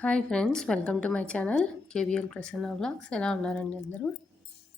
Hi friends welcome to my channel KVL Prasanna vlogs. ఎలా ఉన్నారండి అందరూ?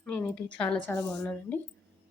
నేనైతే చాలా చాలా బాగున్నానండి.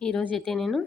ఈరోజు అయితే నేను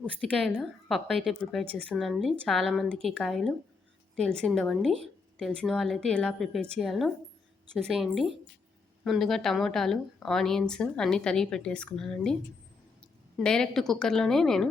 ఉస్తికాయల పప్పు అయితే ప్రిపేర్ చేస్తున్నానండి. చాలామందికి కాయలు తెలిసిండవండి. తెలిసిన వాళ్ళైతే ఎలా ప్రిపేర్ చేయాలో చూసేయండి. ముందుగా టమోటాలు ఆనియన్స్ అన్నీ తరిగి పెట్టేసుకున్నానండి. డైరెక్ట్ కుక్కర్లోనే నేను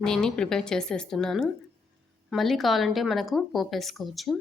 దీన్ని ప్రిపేర్ చేసేస్తున్నాను. మళ్ళీ కావాలంటే మనకు పోపు వేసుకోవచ్చు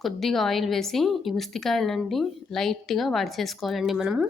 కొద్దిగా ఆయిల్ వేసి ఈ ఉస్తికాయలండి లైట్గా వాడి చేసుకోవాలండి మనము.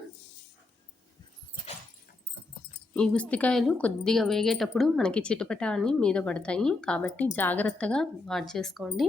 ఈ ఉస్తికాయలు కొద్దిగా వేగేటప్పుడు మనకి చిటపట అని మీద పడతాయి. కాబట్టి జాగ్రత్తగా వాడి చేసుకోండి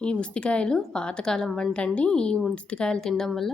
ఈ ఉస్తికాయలు పాతకాలం వంట అండి. ఈ ఉస్తికాయలు తినడం వల్ల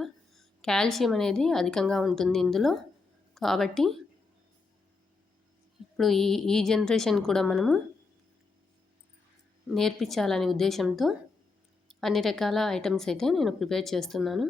కాల్షియం అనేది అధికంగా ఉంటుంది ఇందులో. కాబట్టి ఇప్పుడు ఈ ఈ జనరేషన్ కూడా మనము నేర్పించాలనే ఉద్దేశంతో అన్ని రకాల ఐటమ్స్ అయితే నేను ప్రిపేర్ చేస్తున్నాను.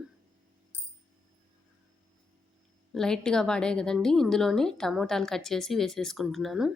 లైట్గా వాడే కదండి ఇందులోనే టమోటాలు కట్ చేసి వేసేసుకుంటున్నాను.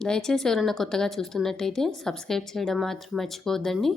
దయచేసి ఎవరైనా కొత్తగా చూస్తున్నట్టయితే సబ్స్క్రైబ్ చేయడం మాత్రం మర్చిపోవద్దండి.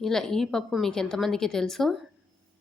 ఇలా ఈ పప్పు మీకు ఎంతమందికి తెలుసో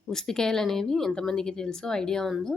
ఉస్తికాయలు అనేవి ఎంతమందికి తెలుసో ఐడియా ఉందో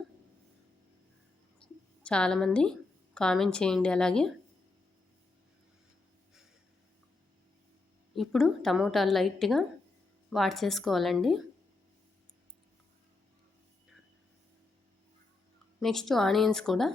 చాలామంది కామెంట్ చేయండి అలాగే. ఇప్పుడు టమోటాలు లైట్గా వాట్ చేసుకోవాలండి నెక్స్ట్ ఆనియన్స్ కూడా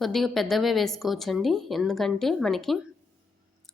కొద్దిగా పెద్దవే వేసుకోవచ్చండి. ఎందుకంటే మనకి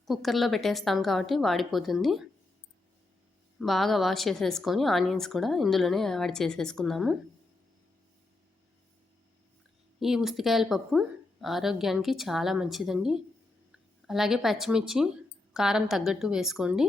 కుక్కర్లో పెట్టేస్తాం కాబట్టి వాడిపోతుంది. బాగా వాష్ చేసేసుకొని ఆనియన్స్ కూడా ఇందులోనే యాడ్ చేసేసుకుందాము. ఈ ఉస్తికాయల పప్పు ఆరోగ్యానికి చాలా మంచిదండి. అలాగే పచ్చిమిర్చి కారం తగ్గట్టు వేసుకోండి.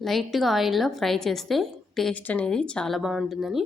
లైట్గా ఆయిల్లో ఫ్రై చేస్తే టేస్ట్ అనేది చాలా బాగుంటుందని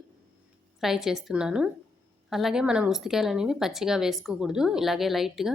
ఫ్రై చేస్తున్నాను. అలాగే మనం ఉస్తికాయలు అనేవి పచ్చిగా వేసుకోకూడదు ఇలాగే లైట్గా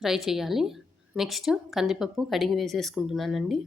ఫ్రై చేయాలి. నెక్స్ట్ కందిపప్పు కడిగి వేసేసుకుంటున్నానండి.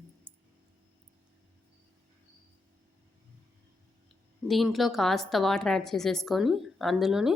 దీంట్లో కాస్త వాటర్ యాడ్ చేసేసుకొని అందులోనే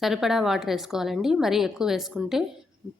సరిపడా వాటర్ వేసుకోవాలండి. మరి ఎక్కువ వేసుకుంటే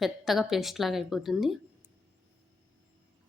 పెద్దగా పేస్ట్ లాగా అయిపోతుంది.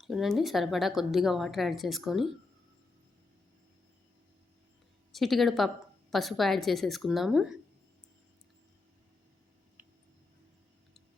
చూడండి సరిపడా కొద్దిగా వాటర్ యాడ్ చేసుకొని చిటికెడు పప్ పసుపు యాడ్ చేసేసుకుందాము.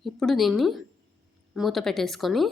ఇప్పుడు దీన్ని మూత పెట్టేసుకొని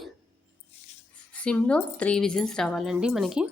సిమ్లో త్రీ విజిల్స్ రావాలండి మనకి.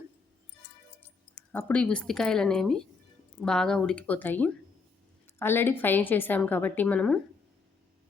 అప్పుడు ఈ ఉస్తికాయలు అనేవి బాగా ఉడికిపోతాయి. ఆల్రెడీ ఫ్రై చేసాం కాబట్టి మనము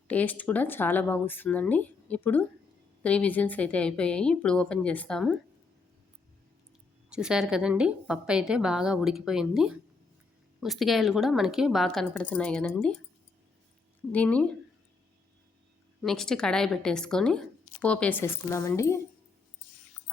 టేస్ట్ కూడా చాలా బాగా వస్తుందండి ఇప్పుడు త్రీ విజిల్స్ అయితే అయిపోయాయి. ఇప్పుడు ఓపెన్ చేస్తాము. చూసారు కదండి పప్పు అయితే బాగా ఉడికిపోయింది. ఉస్తికాయలు కూడా మనకి బాగా కనపడుతున్నాయి కదండి. దీన్ని నెక్స్ట్ కడాయి పెట్టేసుకొని పోపు వేసేసుకుందామండి.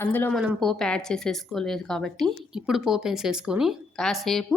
అందులో మనం పోపు యాడ్ చేసేసుకోలేదు కాబట్టి ఇప్పుడు పోపు వేసేసుకొని కాసేపు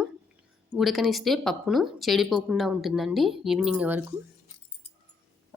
ఉడకనిస్తే పప్పును చెడిపోకుండా ఉంటుందండి ఈవినింగ్ వరకు.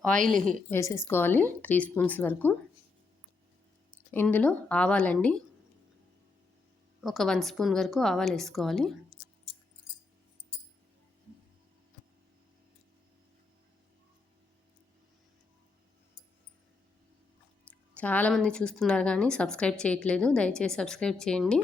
ఆయిల్ వేసేసుకోవాలి త్రీ స్పూన్స్ వరకు. ఇందులో ఆవాలండి ఒక వన్ స్పూన్ వరకు ఆవాలు వేసుకోవాలి. చాలామంది చూస్తున్నారు కానీ సబ్స్క్రైబ్ చేయట్లేదు దయచేసి సబ్స్క్రైబ్ చేయండి.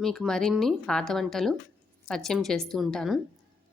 మీకు మరిన్ని పాత వంటలు పరిచయం చేస్తూ ఉంటాను.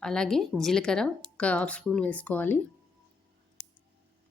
అలాగే జీలకర్ర ఒక హాఫ్ స్పూన్ వేసుకోవాలి.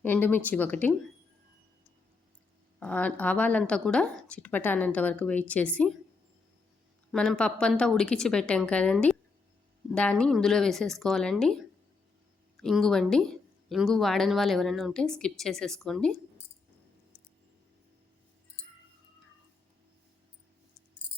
ఎండుమిర్చి ఒకటి. ఆవాలంతా కూడా చిట్టుపటానంత వరకు వెయిట్ చేసి మనం పప్పు అంతా ఉడికించి పెట్టాం కదండి. దాన్ని ఇందులో వేసేసుకోవాలండి. ఇంగువండి. ఇంగు వాడని వాళ్ళు ఎవరైనా ఉంటే స్కిప్ చేసేసుకోండి.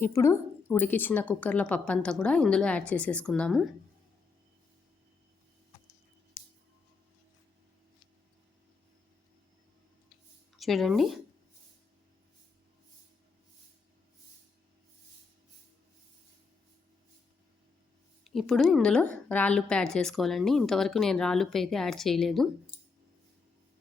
ఇప్పుడు ఉడికించిన కుక్కర్లో పప్పు అంతా కూడా ఇందులో యాడ్ చేసేసుకుందాము. చూడండి. ఇప్పుడు ఇందులో రాళ్ళుప్పు యాడ్ చేసుకోవాలండి. ఇంతవరకు నేను రాళ్ళుప్పు అయితే యాడ్ చేయలేదు.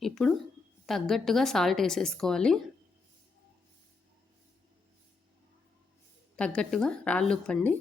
ఇప్పుడు తగ్గట్టుగా సాల్ట్ వేసేసుకోవాలి. తగ్గట్టుగా రాళ్ళు ఉప్పండి.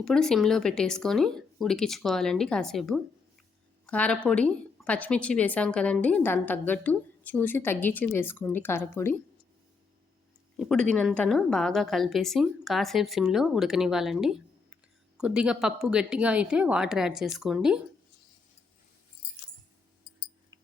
ఇప్పుడు సిమ్లో పెట్టేసుకొని ఉడికించుకోవాలండి కాసేపు. కారపొడి పచ్చిమిర్చి వేసాం కదండి దాని తగ్గట్టు చూసి తగ్గించి వేసుకోండి కారపొడి. ఇప్పుడు దీనంతాను బాగా కలిపేసి కాసేపు సిమ్లో ఉడకనివ్వాలండి. కొద్దిగా పప్పు గట్టిగా అయితే వాటర్ యాడ్ చేసుకోండి.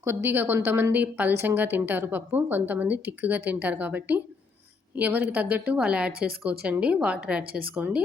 కొద్దిగా కొంతమంది పలచంగా తింటారు పప్పు కొంతమంది టిక్గా తింటారు కాబట్టి ఎవరికి తగ్గట్టు వాళ్ళు యాడ్ చేసుకోవచ్చండి వాటర్ యాడ్ చేసుకోండి.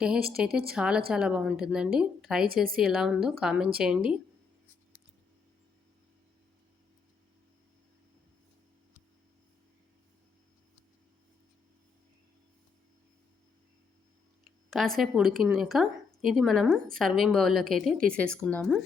టేస్ట్ అయితే చాలా చాలా బాగుంటుందండి. ట్రై చేసి ఎలా ఉందో కామెంట్ చేయండి. కాసేపు ఉడికినాక ఇది మనము సర్వింగ్ బౌల్లోకి అయితే తీసేసుకుందాము.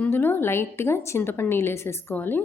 ఇందులో లైట్గా చింతపండు నీళ్ళు వేసేసుకోవాలి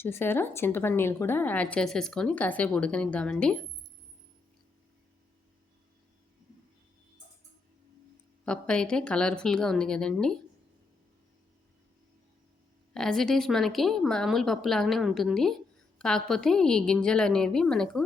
చూసారా? చింతపండు నీళ్ళు కూడా యాడ్ చేసేసుకొని కాసేపు ఉడకనిద్దామండి. పప్పు అయితే కలర్ఫుల్గా ఉంది కదండి. యాజ్ ఇట్ ఈస్ మనకి మామూలు పప్పు లాగానే ఉంటుంది. కాకపోతే ఈ గింజలు అనేవి మనకు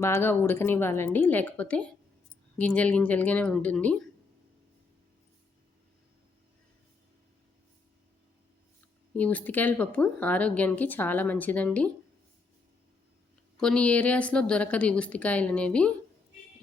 బాగా ఉడకనివ్వాలండి. లేకపోతే గింజలు గింజలుగానే ఉంటుంది. ఈ ఉస్తికాయల పప్పు ఆరోగ్యానికి చాలా మంచిదండి. కొన్ని ఏరియాస్లో దొరకదు ఈ ఉస్తికాయలు అనేవి.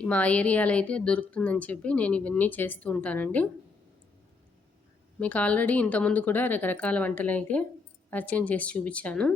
మా ఏరియాలో అయితే దొరుకుతుందని చెప్పి నేను ఇవన్నీ చేస్తూ ఉంటానండి. మీకు ఆల్రెడీ ఇంతకుముందు కూడా రకరకాల వంటలు అయితే పరిచయం చేసి చూపించాను.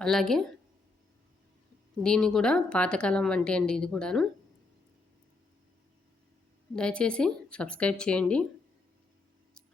అలాగే దీన్ని కూడా పాతకాలం వంటే అండి ఇది కూడాను. దయచేసి సబ్స్క్రైబ్ చేయండి.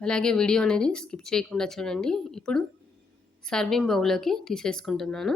అలాగే వీడియో అనేది స్కిప్ చేయకుండా చూడండి. ఇప్పుడు సర్వింగ్ బౌల్లోకి తీసేసుకుంటున్నాను.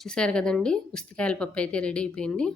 చూసారు కదండి ఉస్తికాయల పప్పు అయితే రెడీ అయిపోయింది.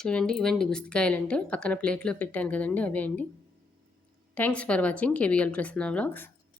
చూడండి ఇవండి ఉస్తికాయలు అంటే పక్కన ప్లేట్లో పెట్టాను కదండి అవే అండి. Thanks for watching KVL Prasanna vlogs.